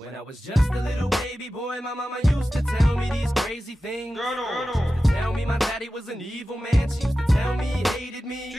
When I was just a little baby boy, my mama used to tell me these crazy things. She used to tell me my daddy was an evil man. She used to tell me he hated me.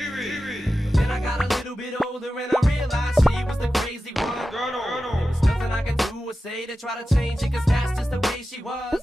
But then I got a little bit older and I realized she was the crazy one. There was nothing I could do or say to try to change it, cause that's just the way she was.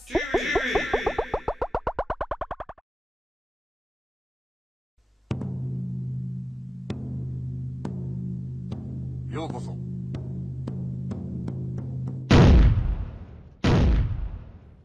よ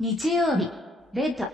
日曜日、レッド。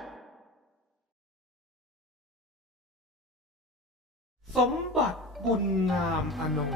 สมบัติบุญงามอนง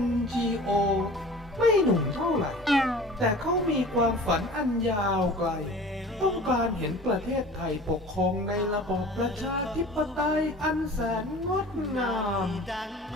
NGO ไม่หนุ่มเท่าไหร่ แต่เขามีความฝันอันยาวไกล ต้องการเห็นประเทศไทยปกครองในระบอบประชาธิปไตยอันแสนงดงาม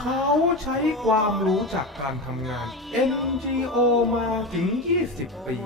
เขาใช้ความรู้จากการทำงาน NGO มาถึง 20 ปี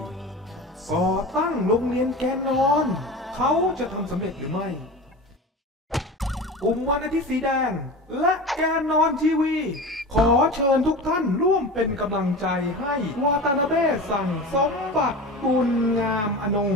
ก่อตั้งโรงเรียนแกนนอน เขาจะทำสำเร็จหรือไม่กลุ่มวันอาทิตย์สีแดง และแกนนอนทีวี ขอเชิญทุกท่านร่วมเป็นกำลังใจให้วาตานาเบ้สั่งสมบัติบุญงามอนง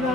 ใน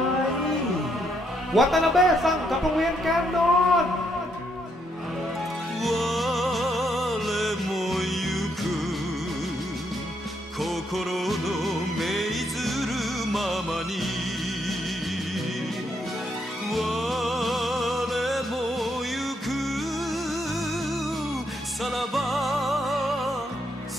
วาตานาเบ้สั่งกับโรงเรียนแกนนอน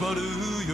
ばるよ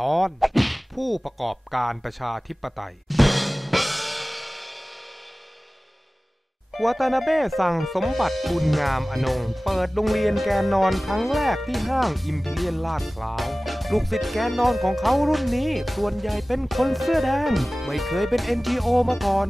ตอนผู้ประกอบการประชาธิปไตย วาตานาเบ้สั่งสมบัติบุญงามอนง เปิดโรงเรียนแกนนอนครั้งแรกที่ห้างอิมพีเรียนลาดพร้าว ลูกศิษย์แกนนอนของเขารุ่นนี้ ส่วนใหญ่เป็นคนเสื้อแดง ไม่เคยเป็น NGO มาก่อน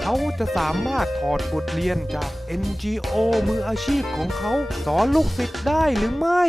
เขาจะสามารถ ถอดบทเรียนจาก NGO มืออาชีพของเขา สอนลูกศิษย์ได้หรือไม่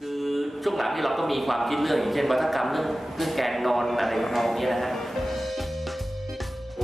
คือช่วงหลังนี่เราก็มีความคิดเรื่องอย่างเช่นวัฒกรรมเรื่องเรื่องแกนนอนอะไรของเราเนี้นะฮะ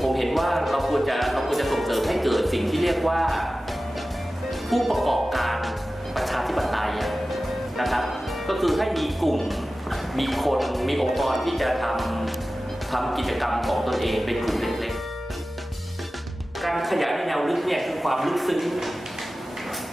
ผมเห็นว่าเราควรจะเราควรจะส่งเสริมให้เกิดสิ่งที่เรียกว่า ผู้ประกอบการประชาธิปไตยนะครับ ก็คือให้มีกลุ่มมีคนมีองค์กรที่จะทำทำกิจกรรมของตนเองเป็นกลุ่มเล็ก การขยายในแนวลึกเนี่ยคือความลึกซึ้ง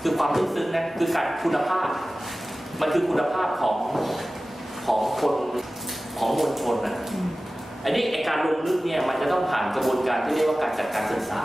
คือความลึกซึ้งนะคือการคุณภาพ มันคือคุณภาพของของคนของมวลชนนะอันนี้ไอการลงลึกเนี่ยมันจะต้องผ่านกระบวนการที่เรียกว่าการจัดการศึกษา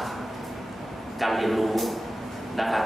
การเรียนรู้นะครับ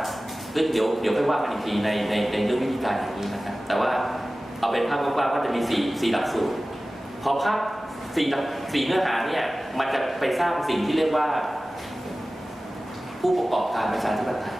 ซึ่งเดี๋ยวเดี๋ยวไปว่ากันอีกทีในในในเรื่องวิธีการอย่างนี้นะครับแต่ว่าเอาเป็นภาพกว้างๆก็จะมีสี่สี่หลักสูตรพอภาพสี่หลักสี่เนื้อหาเนี่ยมันจะไปสร้างสิ่งที่เรียกว่า ผู้ประกอบการประชาธิปไตย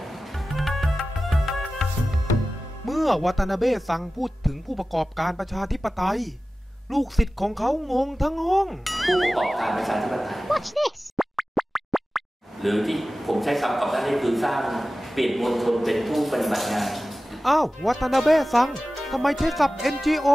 เมื่อวาตานาเบ้สั่งพูดถึงผู้ประกอบการประชาธิปไตย ลูกศิษย์ของเขางงทั้งห้อง ผู้ประกอบการประชาธิปไตยหรือที่ผมใช้คำก่อนหน้านี้คือสร้างเปลี่ยนมวลชนเป็นผู้ปฏิบัติงาน อ้าววาตานาเบ้สั่งทำไมใช้ศัพท์ NGO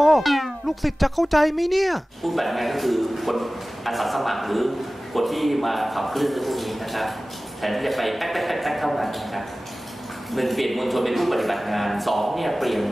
ลูกศิษย์จะเข้าใจไหมเนี่ย ผู้ปฏิบัติงานก็คือคนอาสาสมัครหรือคนที่มาขับเคลื่อนเรื่องพวกนี้นะครับ แทนที่จะไปแป๊กแป๊กแป๊กแป๊กเท่านั้นนะครับหนึ่งเปลี่ยนมวลชนเป็นผู้ปฏิบัติงานสองเนี่ยเปลี่ยน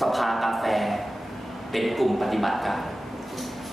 สภากาแฟเป็นกลุ่มปฏิบัติการ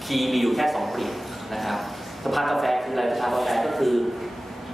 คีย์มีอยู่แค่สองเปลี่ยนนะครับสภากาแฟคืออะไรสภากาแฟก็คือ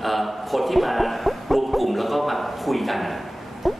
อคนที่มารวมกลุ่มแล้วก็มาคุยกัน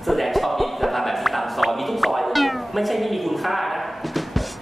แสดงชอบมีสภาแบบตามซอยมีทุกซอยเลยไม่ใช่ไม่มีคุณค่านะ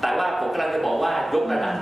แต่ว่าผมกำลังจะบอกว่ายกระดับ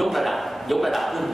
ยกระดับ ยกระดับขึ้น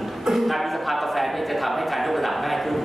การมีสภากาแฟเนี่ยจะทำให้การยกระดับง่ายขึ้น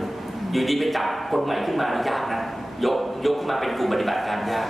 อยู่ดีไปจับคนใหม่ขึ้นมานี่ยากนะ ยกยกขึ้นมาเป็นกลุ่มปฏิบัติการยาก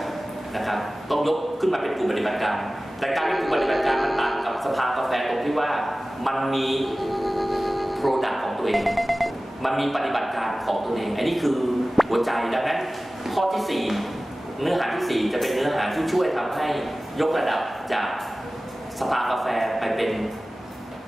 นะครับ ต้องยกขึ้นมาเป็นกลุ่มปฏิบัติการ แต่การเป็นกลุ่มปฏิบัติการมันต่างกับสภากาแฟตรงที่ว่ามันมีโปรดักต์ของตัวเอง มันมีปฏิบัติการของตัวเอง อันนี้คือหัวใจดังนั้นข้อที่สี่เนื้อหาที่สี่จะเป็นเนื้อหาที่ช่วยทำให้ยกระดับจากสภากาแฟไปเป็น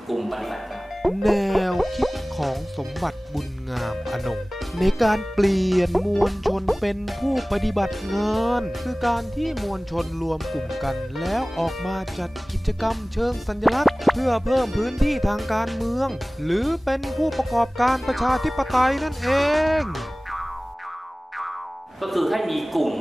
กลุ่มปฏิบัติการแนวคิดของสมบัติบุญงามอนงในการเปลี่ยนมวลชนเป็นผู้ปฏิบัติงาน คือการที่มวลชนรวมกลุ่มกัน แล้วออกมาจัดกิจกรรมเชิงสัญลักษณ์ เพื่อเพิ่มพื้นที่ทางการเมือง หรือเป็นผู้ประกอบการประชาธิปไตยนั่นเอง ก็คือให้มีกลุ่ม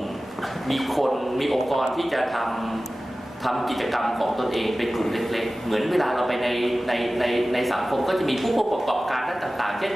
มีคนมีองค์กรที่จะทำ ทำกิจกรรมของตนเองเป็นกลุ่มเล็กๆ เหมือนเวลาเราไปในในในในสังคมก็จะมีผู้ประกอบการด้านต่าง ๆ เช่น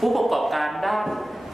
ผู้ประกอบการด้าน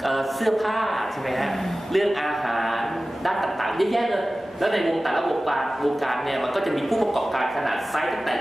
เอ่อเสื้อผ้าใช่ไหมฮะเรื่องอาหารด้านต่างๆเยอะแยะเลยแล้วในวงแต่ละวงการวงการเนี่ยมันก็จะมีผู้ประกอบการขนาดไซส์ตั้งแต่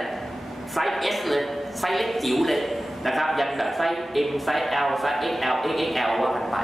ไซส์ S เลยไซส์เล็กจิ๋วเลยนะครับยันแบบไซส์ M ไซส์ L ไซส์ XL XXL ว่ากันไป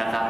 นะครับ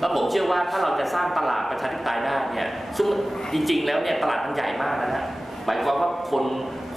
แล้วผมเชื่อว่าถ้าเราจะสร้างตลาดประชาธิปไตยได้เนี่ยซึ่งจริง ๆ แล้วเนี่ยตลาดมันใหญ่มากนะฮะหมายความว่าคน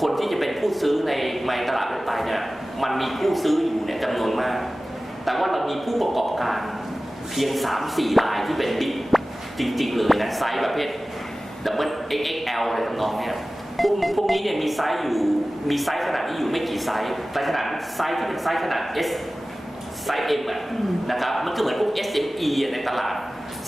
คนที่จะเป็นผู้ซื้อในในตลาดประชาธิปไตยเนี่ยมันมีผู้ซื้ออยู่เนี่ยจำนวนมาก แต่ว่าเรามีผู้ประกอบการเพียง 3-4รายที่เป็นบิ๊กจริง ๆ เลยนะไซส์ประเภทดับเบิล XXL อะไรทำนองเนี่ยพวกพวกนี้เนี่ยมีไซส์อยู่มีไซส์ขนาดนี้อยู่ไม่กี่ไซส์แต่ขนาดไซส์ที่เป็นไซส์ขนาด S ไซส์ M อะนะครับมันก็เหมือนพวก SME อะในตลาด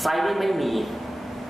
ไซส์นี้ไม่มี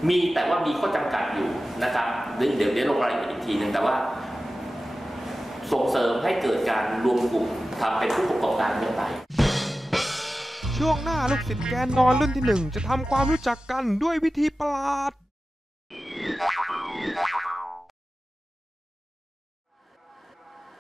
มีแต่ว่ามีข้อจำกัดอยู่นะครับเดี๋ยวเดี๋ยวเดี๋ยวลงรายละเอียดอีกทีหนึ่งแต่ว่า ส่งเสริมให้เกิดการรวมกลุ่มทำเป็นผู้ประกอบการเมืองไทยช่วงหน้าลูกศิษย์แกนนอนรุ่นที่หนึ่งจะทำความรู้จักกันด้วยวิธีประหลาด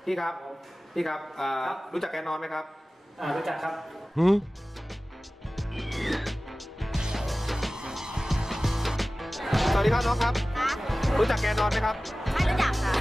พี่ครับ พี่ครับอ่ารู้จักแกนนอนไหมครับ อ่ารู้จักครับสวัสดีครับน้องครับรู้จักแกนนอนไหมครับ ไม่รู้จักค่ะ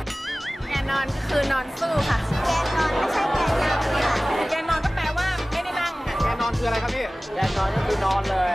แกนนอนก็คือนอนสู้ค่ะ แกนนอนไม่ใช่แกนนั่งค่ะแกนนอนก็แปลว่าไม่ได้นั่งค่ะแกนนอนคืออะไรครับพี่ แกนนอนก็คือนอนเลย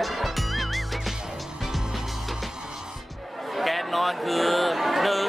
แกนนอนคือหนึ่ง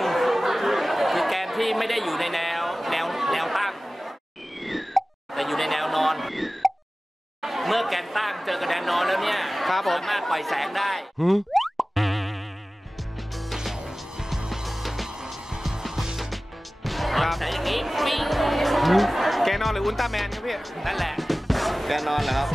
คือแกนที่ไม่ได้อยู่ในแนวแนวแนวตั้ง แต่อยู่ในแนวนอน เมื่อแกนตั้งเจอกับแกนนอนแล้วเนี่ย ครับผม สามารถปล่อยแสงได้ครับแต่อย่างนี้ปิ้งแกนนอนหรืออุลตร้าแมนครับพี่ นั่นแหละ แกนนอนเหรอครับ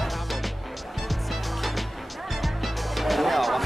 ไม่ออกวะ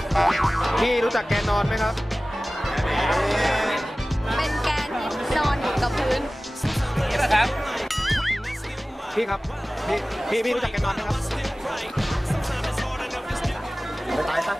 พี่รู้จักแกนนอนไหมครับ เป็นแกนที่นอนอยู่กับพื้น นี่แหละครับ พี่ครับ พี่พี่พี่รู้จักแกนนอนไหมครับ ไปตายซะ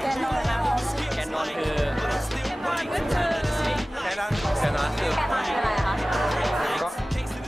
แกนนอนคือแกนนอนแกนนอนคือก็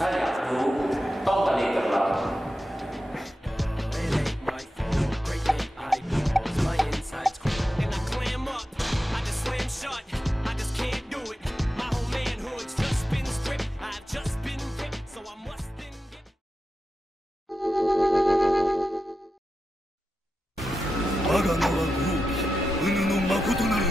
ถ้าอยากรู้ต้อ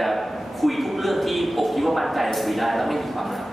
จะคุยทุกเรื่องที่ผมคิดว่ามั่นใจคุยได้แล้วไม่มีความลับ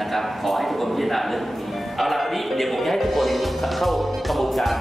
นะครับ ขอให้ทุกคนพิจารณาเรื่องนี้ เอาละวันนี้เดี๋ยวผมจะให้ทุกคนเข้ากระบวนการ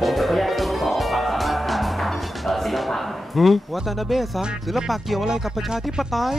ผมจะขออนุญาตทดสอบความสามารถทางเอ่อศิลปะวัตนาเบะซังศิลปะเกี่ยวอะไรกับประชาธิปไตย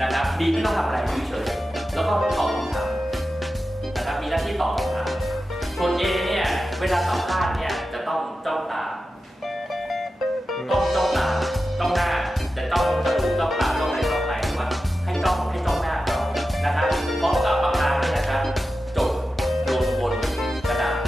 นะครับ B ไม่ต้องทำอะไรอยู่เฉยๆแล้วก็ตอบคำถามนะครับมีหน้าที่ตอบคำถามส่วน A เนี่ยเวลาสัมภาษณ์เนี่ยจะต้องจ้องตาต้องจ้องตาจ้องหน้าแต่จ้องจมูกจ้องปาจ้องอะไรจ้องไหนว่าให้จ้องให้จ้องหน้าจ้องนะครับพร้อมกับปากกาเนี่ยนะครับจดลงบนกระดาษ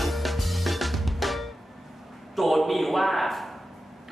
โจทย์มีว่า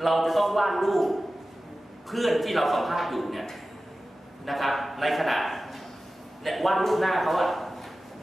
เราจะต้องวาดรูปเพื่อนที่เราสัมภาษณ์อยู่เนี่ย นะครับ ในขณะเนี่ยวาดรูปหน้าเขาอะ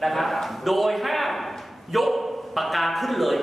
นะครับ โดยห้ามยกปากกาขึ้นเลย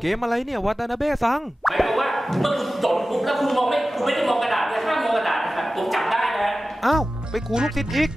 เกมอะไรเนี่ยวาตานาเบะซังหมายความว่าเมื่อคุณจดปุ๊บแล้วคุณมองไม่คุณไม่ได้มองกระดาษเนี่ยห้ามมองกระดาษนะครับผมจับได้นะฮะอ้าวไปกูลูกศิษย์อีก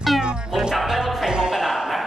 ผมจับได้ว่าใครมองกระดาษนะ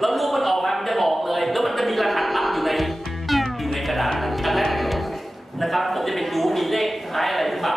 แล้วรูปมันออกมามันจะบอกเลย แล้วมันจะมีรหัสลับอยู่ในอยู่ในกระดาษนั้นอันแรกนะครับผมจะไปดูมีเลขท้ายอะไรหรือเปล่า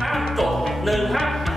ห้ามจดหนึ่งห้าม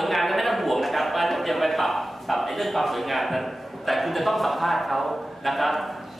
วยงามก็ไม่ต้องห่วงนะครับว่าจะไปปรับปรับในเรื่องความสวยงามนั้น แต่คุณจะต้องสัมภาษณ์เขานะครับ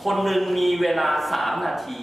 คนหนึ่งมีเวลา 3 นาที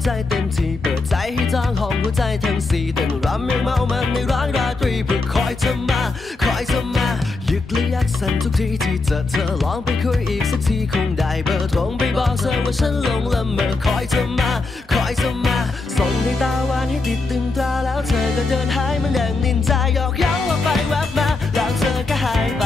วใจเต็มที่เปิดใจให้จองห้องหัวใจทั้งสี่เต้นรำยังเมามันในร้านราตรีเพื่อคอยเธอมา คอยเธอมายึกและยักสั่นทุกทีที่เจอเธอลองไปคุยอีกสักทีคงได้เบอร์ตรงไปบอกเธอว่าฉันลงละเมอคอยเธอมา คอยเธอมา ส่งให้ตาหวานให้ติดตึงตราแล้วเธอก็เดินหายมันแดงนินจาหยอกเย้าว่าไปแวบมาแล้วเธอก็หายไป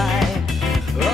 โอ้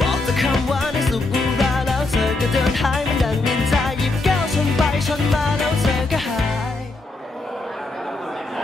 บอกแต่คำว่าในสุกุราแล้วเธอก็เดินหายมัน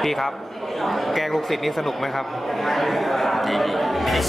พี่ครับ แกงลูกศิษย์นี่สนุกไหมครับ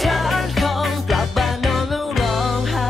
ฉันคงกลับบ้านนอนแล้วร้องไห้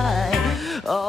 โอ้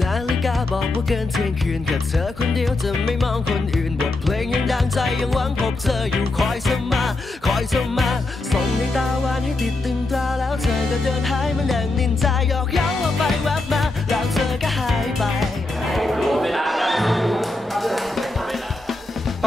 นาฬิกาบอกว่าเกินเที่ยงคืนแค่เธอคนเดียวจะไม่มองคนอื่นบทเพลงยังดังใจยังหวังพบเธออยู่คอยเสมาคอยเสมาส่งในตาหวานให้ติดตึงตราแล้วเธอก็เดินหายมันแดงนินจายอก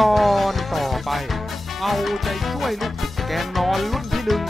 ตอนต่อไป เอาใจช่วยลูกศิษย์แกนนอนรุ่นที่หนึ่ง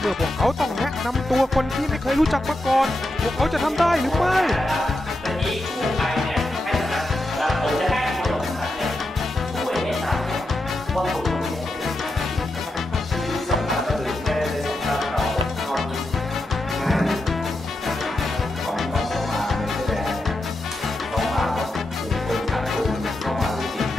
เมื่อพวกเขาต้องแนะนำตัวคนที่ไม่เคยรู้จักมาก่อน พวกเขาจะทำได้หรือไม่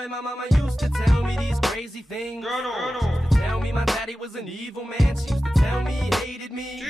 boy, my mama used to tell me these crazy things. She used to tell me my daddy was an evil man. She used to tell me he hated me.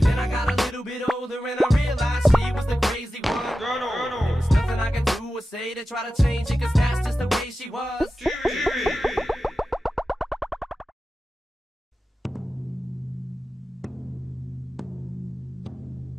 But then I got a little bit older and I realized she was the crazy one. Girl, There was nothing I could do or say to try to change it, cause that's just the way she was.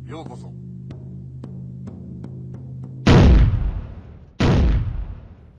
よ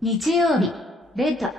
日曜日、レッド。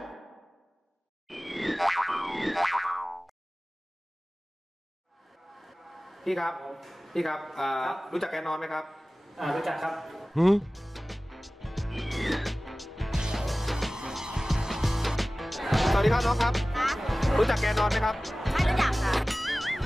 พี่ครับ พี่ครับรู้จักแกนอนไหมครับรู้จักครับ สวัสดีครับน้องครับรู้จักแกนอนไหมครับ ไม่รู้จักค่ะ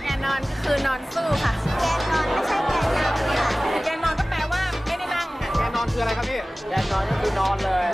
แกนอนก็คือนอนสู้ค่ะ แกนอนไม่ใช่แกนอนค่ะ แกนอนก็แปลว่าไม่ได้นั่งค่ะแกนอนคืออะไรครับพี่ แกนอนก็คือนอนเลย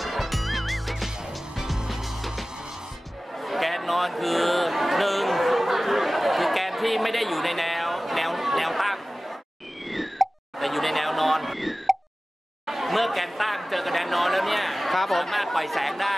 แกนนอนคือหนึ่งคือแกนที่ไม่ได้อยู่ในแนวแนวแนวตั้ง แต่อยู่ในแนวนอน เมื่อแกนตั้งเจอกับแนวนอนแล้วเนี่ยครับผม สามารถปล่อยแสงได้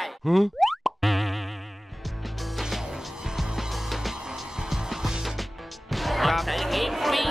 ปล่อยแสงอย่างนี้ปิ้ง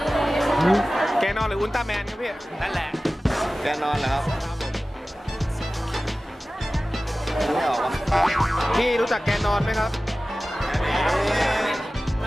แกนอนหรืออุลตร้าแมนครับพี่ นั่นแหละ แกนอนเหรอครับ ไม่ออกพี่รู้จักแกนอนไหมครับ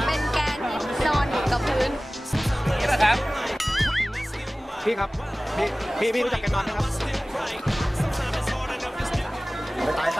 เป็นแกนที่นอนอยู่กับพื้น นี่แหละครับ พี่ครับ พี่ พี่พี่รู้จักแกนอนไหมครับ ไปตายซะ